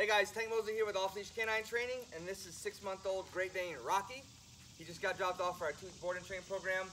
Hey guys, Tank Mosley here with Off Leash Canine Training, and this is six-month-old Great Dane Rocky. He just got dropped off for our tooth board and train program.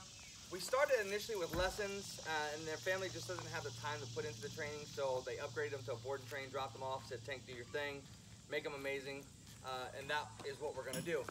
We started initially with lessons, uh, and their family just doesn't have the time to put into the training, so they upgraded him to a board and train, dropped him off, said, Tank, do your thing, make him amazing, uh, and that is what we're gonna do.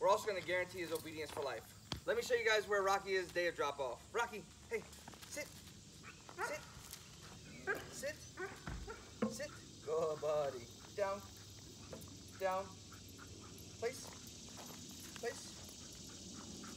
We're also gonna guarantee his obedience for life. Let me show you guys where Rocky is day of drop off. Rocky, hey, sit, sit, sit, good buddy. Down, down, place, place,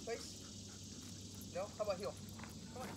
place. No, how about heel? Come on.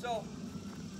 So,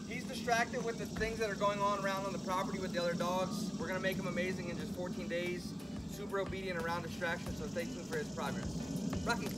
he's distracted with the things that are going on around on the property with the other dogs. We're gonna make him amazing in just 14 days. Super obedient around distractions, so stay tuned for his progress. Rocky.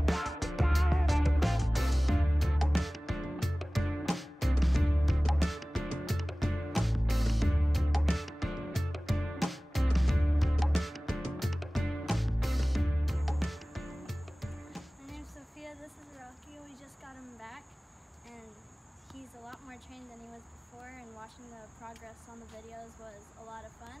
progress on the videos was a lot of fun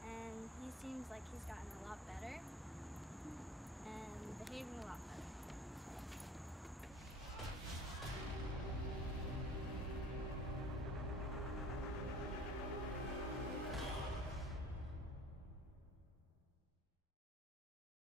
and he seems like he's gotten a lot better.